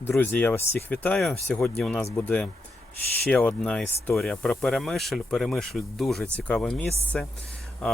Друзі, я вас всіх вітаю. Сьогодні у нас буде ще одна історія про Перемишль. Перемишль дуже цікаве місце.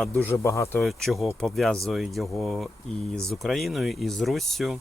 Дуже багато чого пов'язує його і з Україною, і з Руссю.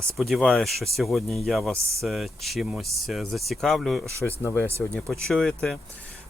Сподіваюсь, що сьогодні я вас е, чимось е, зацікавлю, щось нове сьогодні почуєте.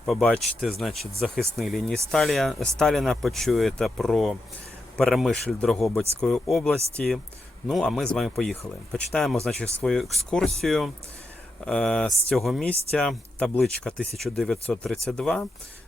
Побачите, значить, захисні лінії Сталіна, почуєте про Перемишль Дрогобицької області. Ну, а ми з вами поїхали. Починаємо, значить, свою екскурсію е, з цього місця. Табличка 1932.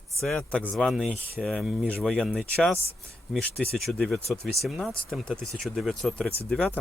Це так званий е, міжвоєнний час. Між 1918 та 1939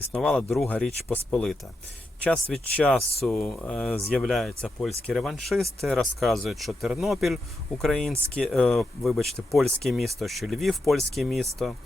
існувала Друга Річ Посполита. Час від часу е, з'являються польські реваншисти, розказують, що Тернопіль українське, вибачте, польське місто, що Львів польське місто.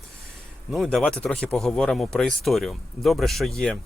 Ну і давайте трохи поговоримо про історію. Добре, що є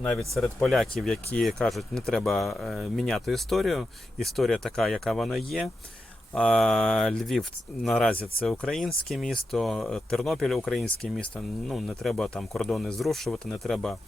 навіть серед поляків, які кажуть, не треба е, міняти історію. Історія така, яка вона є. Львів наразі це українське місто, е, Тернопіль українське місто. Ну не треба там кордони зрушувати, не треба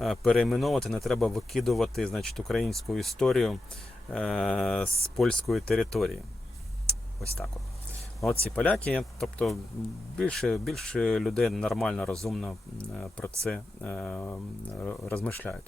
е, перейменовувати, не треба викидувати значить, українську історію е, з польської території. Ось так от. От ці поляки, тобто більше, більше людей нормально, розумно е, про це е, розмишляють.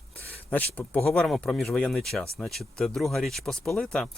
Значить, поговоримо про міжвоєнний час. Значить, Друга Річ Посполита,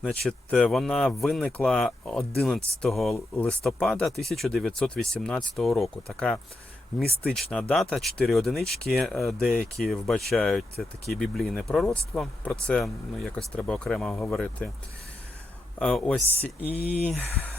значить, вона виникла 11 листопада 1918 року. Така містична дата, 4 одинички. е, Деякі вбачають такі біблійне пророцтво. Про це ну, якось треба окремо говорити. Е, Ось і,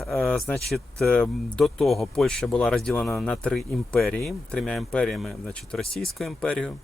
е, значить, е, до того Польща була розділена на три імперії, трьома імперіями, значить, Російську імперію,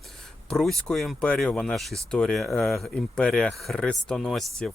Пруську імперію, вона ж історія, імперія хрестоносців,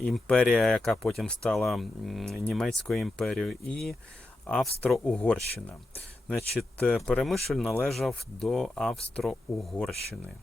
імперія, яка потім стала Німецькою імперією, і Австро-Угорщина. Значить, Перемишль належав до Австро-Угорщини.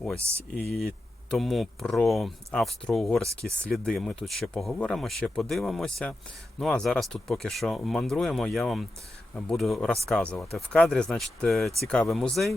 Ось і тому про австро-угорські сліди ми тут ще поговоримо, ще подивимося. Ну а зараз тут поки що мандруємо, я вам буду розказувати. В кадрі, значить, е, цікавий музей.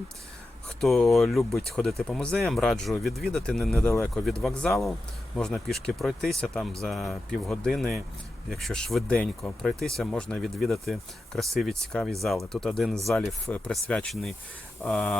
Хто любить ходити по музеям, раджу відвідати недалеко від вокзалу. Можна пішки пройтися там за півгодини, якщо швиденько пройтися, можна відвідати красиві цікаві зали. Тут один з залів е, присвячений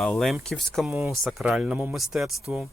лемківському сакральному мистецтву.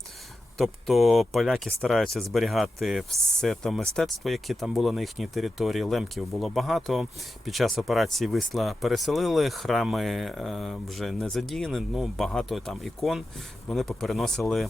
Тобто поляки стараються зберігати все те мистецтво, яке там було на їхній території. Лемків було багато. Під час операції Висла переселили, храми е, вже не задіяні. Ну багато там ікон вони попереносили е,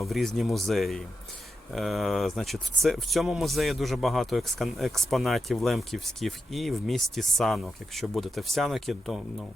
в різні музеї. Е, Значить, в, цьому музеї дуже багато експонатів лемківських і в місті Санок. Якщо будете в Сянокі, то ну,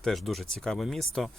теж дуже цікаве місто.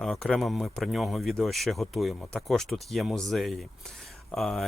Окремо ми про нього відео ще готуємо. Також тут є музеї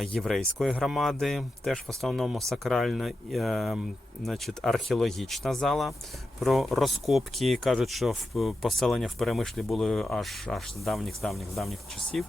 єврейської громади, теж в основному сакральна, е, значить, археологічна зала про розкопки. Кажуть, що поселення в Перемишлі було аж аж з давніх давніх давніх часів.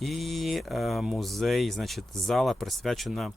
І е, музей, значить, зала присвячена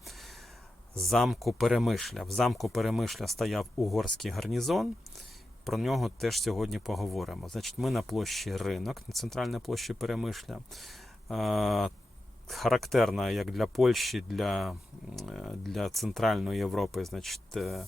замку Перемишля. В замку Перемишля стояв угорський гарнізон. Про нього теж сьогодні поговоримо. Значить, ми на площі ринок, на центральній площі Перемишля. Характерна як для Польщі, для, для Центральної Європи, значить, е,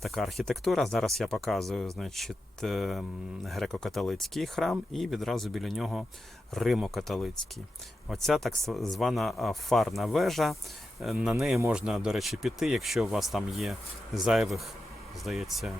така архітектура. Зараз я показую значить, е, греко-католицький храм і відразу біля нього Римо-католицький. Оця так звана фарна вежа. Е, На неї можна, до речі, піти, якщо у вас там є зайвих, здається,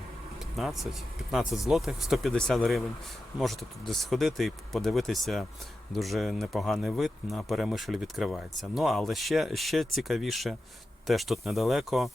15, 15 злотих, 150 гривень. Можете туди сходити і подивитися. Дуже непоганий вид на перемишль відкривається. Ну, але ще, ще цікавіше, теж тут недалеко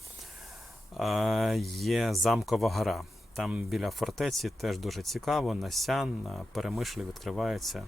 є замкова гора. Там біля фортеці теж дуже цікаво, на сян, на перемишлі відкривається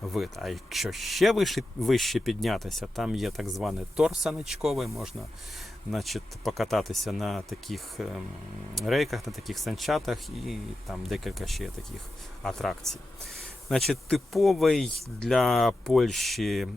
вид. А якщо ще вище, вище піднятися, там є так званий тор саничковий, можна значить, покататися на таких ем, рейках, на таких санчатах, і там декілька ще таких атракцій. Значить, типовий для Польщі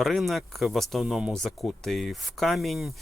ринок, в основному закутий в камінь.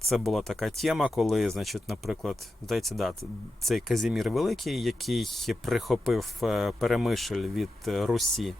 Це була така тема, коли, значить, наприклад, здається, да, цей Казімір Великий, який прихопив е, перемишль від е, Русі,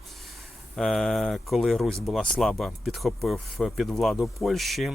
е, коли Русь була слаба, підхопив під владу Польщі.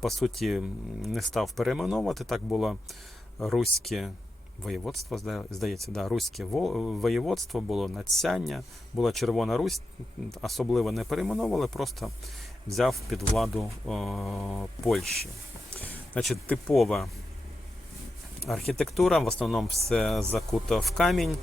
По суті, не став перейменовувати. Так було руське воєводство, здається, да, руське воєводство, було надсяння, була Червона Русь, особливо не перейменовували, просто взяв під владу е, Польщі. Значить, типова архітектура, в основному все закуто в камінь.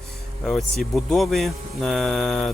Е, Оці будови е,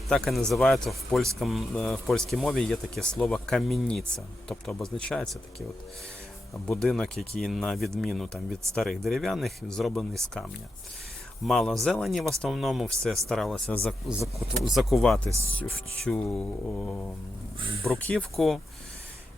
так і називаються в, польському, в польській мові є таке слово камінниця, тобто обозначається такий от будинок, який на відміну там, від старих дерев'яних зроблений з камня. Мало зелені в основному, все старалося зак- закувати в цю бруківку.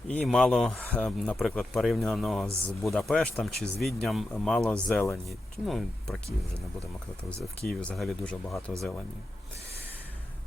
І мало, е, наприклад, порівняно з Будапештом чи з Відням, мало зелені. Ну, про Київ вже не будемо казати. В Києві взагалі дуже багато зелені.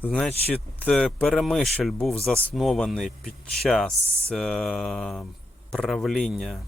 Значить, е, Перемишль був заснований під час е, правління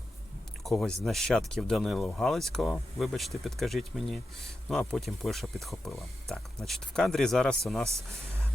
когось з нащадків Данила Галицького. Вибачте, підкажіть мені. Ну а потім Польща підхопила. Так, значить, в кадрі зараз у нас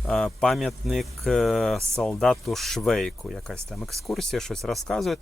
е, пам'ятник е, солдату Швейку. Якась там екскурсія, щось розказує.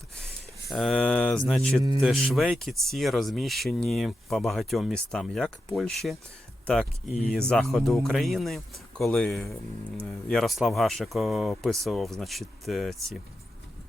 Е, значить, швейки ці розміщені по багатьом містам, як Польщі, так і заходу України. Коли Ярослав Гашик описував значить, ці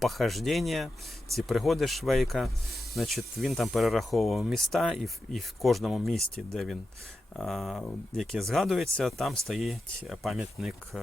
похождення, ці пригоди Швейка, значить, він там перераховував міста, і в, і в кожному місті, де він а, яке згадується, там стоїть пам'ятник е,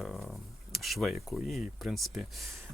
Швейку. І, в принципі,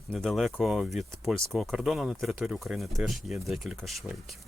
недалеко від польського кордону на території України теж є декілька швейків.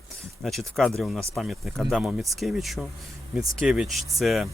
Значить, в кадрі у нас пам'ятник Адаму Міцкевичу. Міцкевич це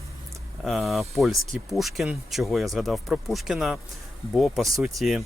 е, польський Пушкін. Чого я згадав про Пушкіна? Бо по суті,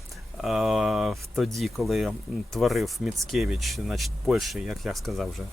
тоді, коли творив Міцкевич, значить, Польщі, як я сказав вже,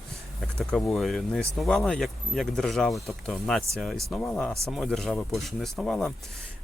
як такової не існувала, як, як держави, тобто нація існувала, а самої держави Польщі не існувала.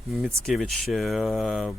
Міцкевич е, е,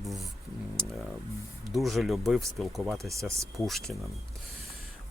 дуже любив спілкуватися з Пушкіним.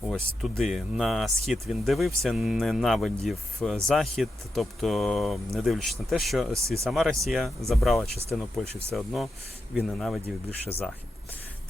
Ось туди, на схід він дивився, ненавидів е, захід, тобто, не дивлячись на те, що сама Росія забрала частину Польщі, все одно він ненавидів більше захід.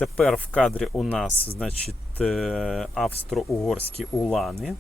Тепер в кадрі у нас, значить, е, австро-угорські улани.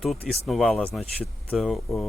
Тут існувала, значить, е,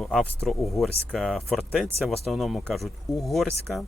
австро-угорська фортеця, в основному кажуть угорська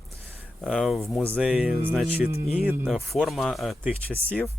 е, в музеї, значить, і форма тих часів,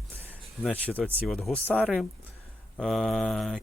значить, оці от гусари,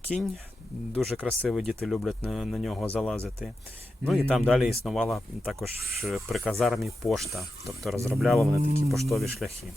кінь. Дуже красивий, діти люблять на, на нього залазити. Ну і там далі існувала також е, при казармі пошта, тобто розробляли вони такі поштові шляхи.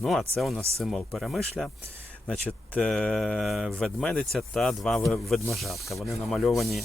Ну а це у нас символ перемишля. Значить, е, ведмедиця та два ведмежатка. Вони намальовані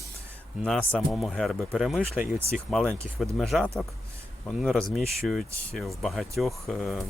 на самому гербі перемишля, і оцих маленьких ведмежаток вони розміщують в багатьох е,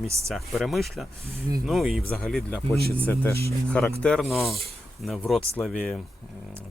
місцях перемишля. Ну і взагалі для Польщі це теж характерно. В Вроцлаві м,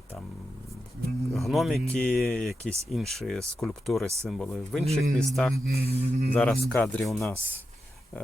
там гноміки, якісь інші скульптури, символи в інших містах. Зараз в кадрі у нас е,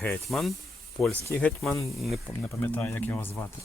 гетьман, польський гетьман, не, не пам'ятаю, як його звати.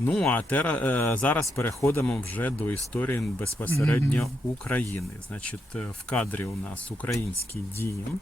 Ну а тера, е, зараз переходимо вже до історії безпосередньо України. Значить, е, в кадрі у нас український дім.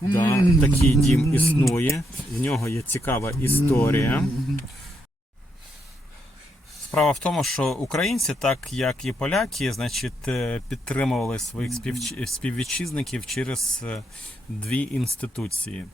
Да, такий дім існує. В нього є цікава історія. Справа в тому, що українці, так як і поляки, значить, е, підтримували своїх співвітчизників через е, дві інституції.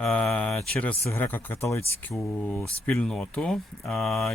Е, Через греко-католицьку спільноту.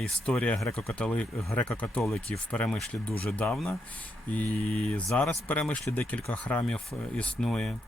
Історія греко-католи- греко-католиків в перемишлі дуже давна. І зараз в перемишлі декілька храмів існує.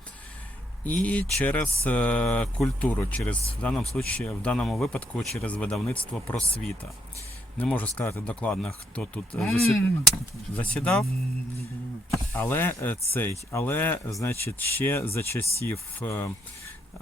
І через культуру, через в даному случаї, в даному випадку через видавництво просвіта. Не можу сказати докладно, хто тут е, засідав, але е, цей, але, значить, ще за часів е,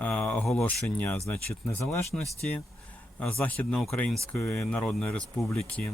оголошення значить, незалежності Західноукраїнської Народної Республіки.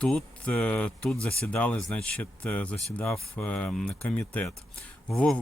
Тут, е, тут засідали, значить, е, засідав е, комітет.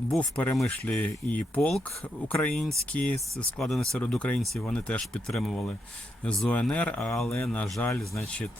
Був перемишлі і полк український, складений серед українців. Вони теж підтримували з УНР, але, на жаль, значить,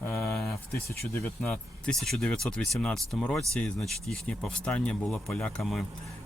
в 19 1918 році значить, їхнє повстання було поляками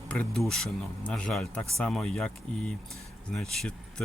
придушено. На жаль, так само, як і значить,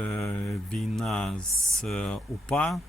війна з УПА,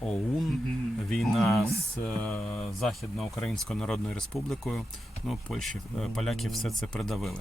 ОУН, війна з е, Західноукраїнською Народною Республікою. Ну, Польщі, е, поляки все це придавили.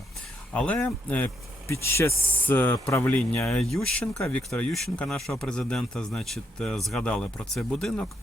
Але е, під час е, правління Ющенка, Віктора Ющенка, нашого президента, значить, е, згадали про цей будинок.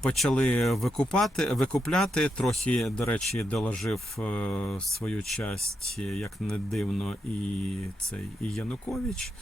Почали викупати, викупляти. Трохи, до речі, доложив е, свою часть, як не дивно, і цей і Янукович.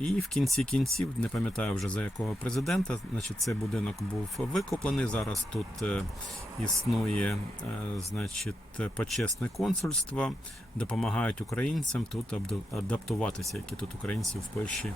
І в кінці кінців, не пам'ятаю вже за якого президента, значить, цей будинок був викуплений. Зараз тут е, існує е, значить, почесне консульство, допомагають українцям тут адаптуватися, які тут українці в Польщі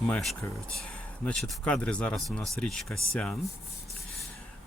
мешкають. Значить, в кадрі зараз у нас річка Сян.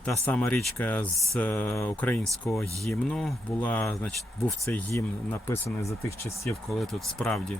Та сама річка з е, українського гімну була, значить, був цей гімн написаний за тих часів, коли тут справді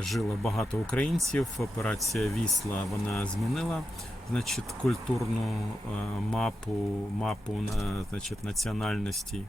жило багато українців. Операція Вісла вона змінила значить, культурну е, мапу, мапу е, значить, національності.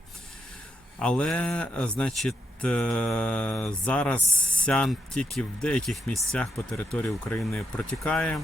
Але, е, значить, е, зараз Сян тільки в деяких місцях по території України протікає.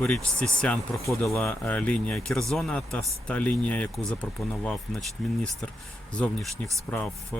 По річці Сян проходила е, лінія Кірзона, та, та лінія, яку запропонував значить, міністр зовнішніх справ е,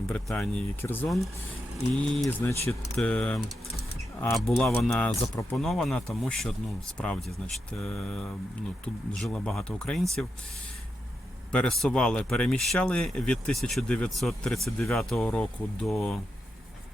Британії Кірзон. І, значить, е, а була вона запропонована, тому що ну, справді, значить, ну, тут жило багато українців. Пересували, переміщали від 1939 року до,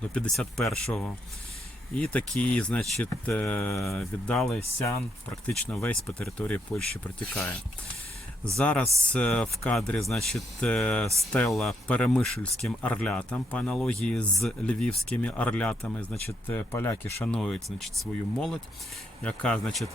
до 51-го. І такі, значить, е, віддали сян, практично весь по території Польщі протікає. Зараз е, в кадрі, значить, е, стела перемишльським орлятам по аналогії з львівськими орлятами. Значить, поляки шанують значить, свою молодь, яка, значить,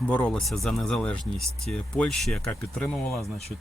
боролася за незалежність Польщі, яка підтримувала, значить,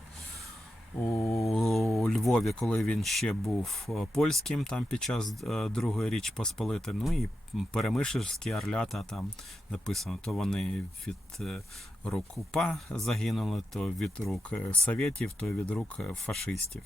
у Львові, коли він ще був е, польським, там під час е, Другої Річ Посполити. Ну і перемишльські орлята там написано, то вони від е, рук УПА загинули, то від рук совєтів, то від рук фашистів.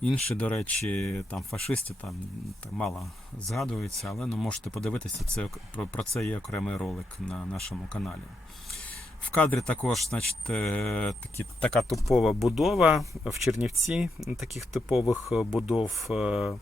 Інші, до речі, там фашисти там так мало згадуються, але ну, можете подивитися це про, про це є окремий ролик на нашому каналі. В кадрі також значить, е, такі, така типова будова в Чернівці. Таких типових е, будов е,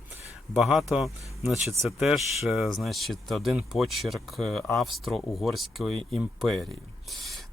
багато. Значить, це теж значить, один почерк Австро-Угорської імперії.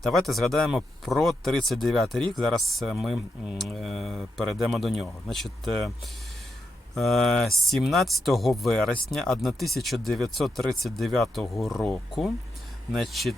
Давайте згадаємо про 39 рік. Зараз ми перейдемо до нього. Значить, е, е, 17 вересня 1939 року, значить,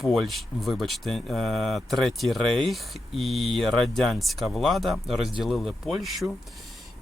Польщ, вибачте, е, Третій Рейх і радянська влада розділили Польщу.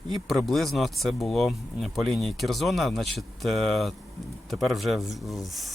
І приблизно це було по лінії Кірзона. Значить, е, тепер вже в,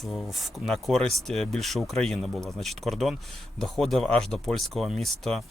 в, на користь е, більше України було. Значить, кордон доходив аж до польського міста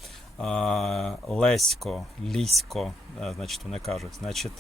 Лесько, Лісько, значить, вони кажуть. Значить,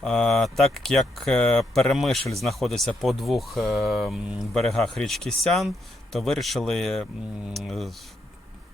так як е, Перемишль знаходиться по двох е, берегах річки Сян, то вирішили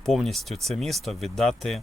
повністю це місто віддати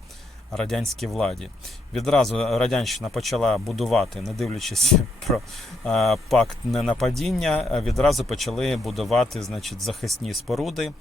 радянській владі. Відразу радянщина почала будувати, не дивлячись про е, пакт ненападіння, відразу почали будувати значить, захисні споруди.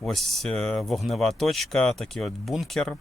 Ось вогнева точка, такий от бункер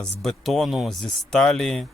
з бетону, зі сталі.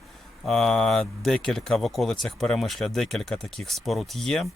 Декілька в околицях Перемишля, декілька таких споруд є.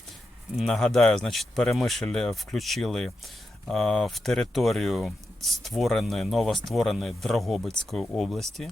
Нагадаю, значить, Перемишль включили е, в територію створеної, новоствореної Дрогобицької області.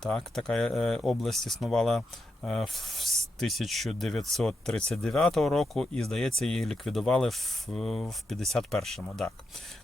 Так, така е, область існувала е, з 1939 року, і, здається, її ліквідували в, в 51-му, так,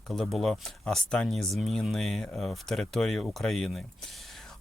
коли було останні зміни в території України.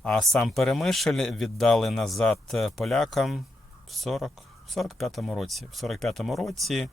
А сам Перемишль віддали назад е, полякам в 40, 45-му році. В 45-му році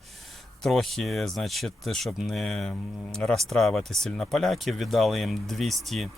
трохи, значить, щоб не розстраювати сильно поляків, віддали їм 200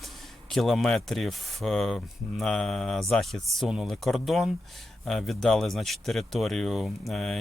кілометрів е, на захід сунули кордон, е, віддали значить, територію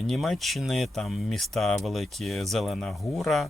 Німеччини, там міста великі Зелена Гура,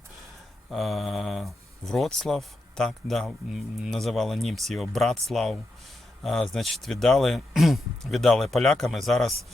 Вроцлав, так, да, називали німці його Братслав. а, значить, віддали, віддали поляками. Зараз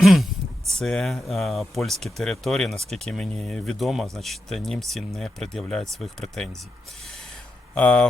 це е, польські території, наскільки мені відомо, значить, німці не пред'являють своїх претензій.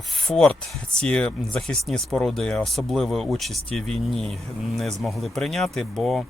Форт ці захисні споруди особливої участі в війні не змогли прийняти, бо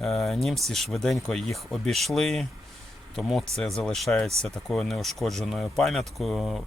е, німці швиденько їх обійшли. Тому це залишається такою неушкодженою пам'яткою,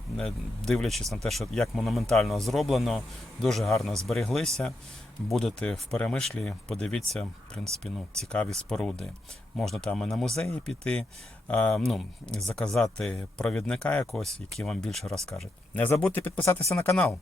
дивлячись на те, що як монументально зроблено, дуже гарно збереглися. Будете в перемишлі, подивіться, в принципі, ну, цікаві споруди. Можна там і на музеї піти, а, ну, заказати провідника якогось, який вам більше розкаже. Не забудьте підписатися на канал.